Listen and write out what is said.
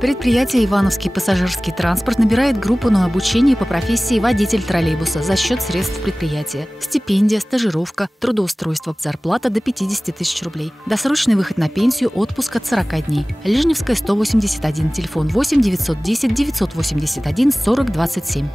Предприятие «Ивановский пассажирский транспорт» набирает группу на обучение по профессии водитель троллейбуса за счет средств предприятия. Стипендия, стажировка, трудоустройство, зарплата до 50 тысяч рублей. Досрочный выход на пенсию, отпуск от 40 дней. Лежневская, 181, телефон 8 910 981 40 27.